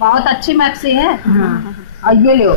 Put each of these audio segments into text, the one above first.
बहुत अच्छी मैक्सी है। और ये लो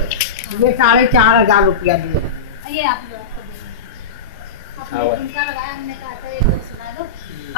ये साढ़े चार हज़ार रुपया दिए। ये आप लोग आपको देंगे। आपने उनका लगाया हमने कहा था एक सुना दो।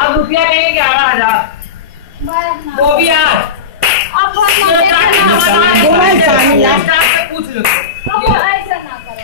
अब रुपया देंगे ग्यारह हज़ार। वो भी यार अब बहुत मांगे दुबई पानी ला पूछ लो अब ऐसा ना करो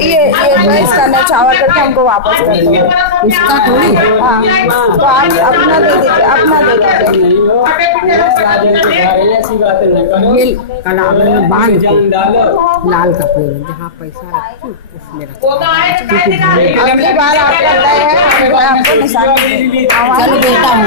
ये ये इसका करके हमको वापस कर दो इसका थोड़ी। हाँ तो आप अपना दे दीजिए अपना दे दीजिए। बाँध लाल कपड़े में जहाँ पैसा रखती उसमें है। तो? अगली बार हैं आपको निशानी चलो देता हूँ।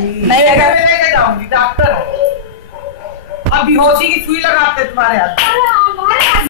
नहीं अगर मैं लेके जाऊँगी डॉक्टर अब बेहोशी की सुई लगाते तुम्हारे हाथ। हमारे